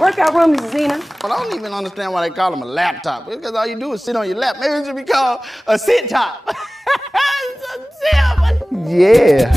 Workout room, Mrs. Zena. Well, I don't even understand why they call them a laptop. Because all you do is sit on your lap. Maybe it should be called a sit top. yeah.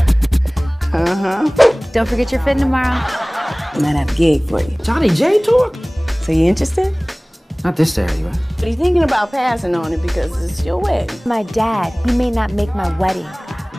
Uh huh. Don't forget your fitting tomorrow. I might have a gig for you. Johnny J tour? So you interested? Not this area, right? But he's thinking about passing on it because it's your wedding. My dad, he may not make my wedding.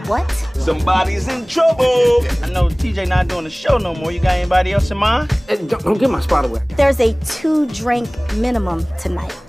What? Somebody's in trouble. I know TeeJay not doing the show no more. You got anybody else in mind? Hey, don't, don't get my spot away. There's a two drink minimum tonight.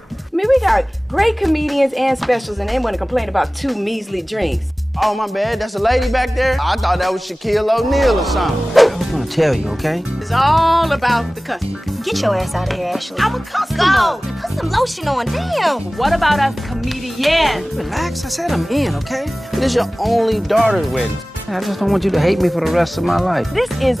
I mean, we got great comedians and specials, and they want to complain about two measly drinks. Oh, my bad. That's a lady back there? I thought that was Shaquille O'Neal or something. I was gonna tell you, okay? It's all about the customer. Get your ass out of here, Ashley. I'm a customer. Go. Put some lotion on. Damn. What about us comedians? Relax, I said I'm in, okay? This is your only daughter's wedding. I just don't want you to hate me for the rest of my life. This is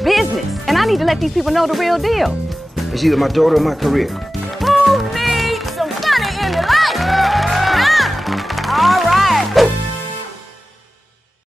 business, and I need to let these people know the real deal. It's either my daughter or my career.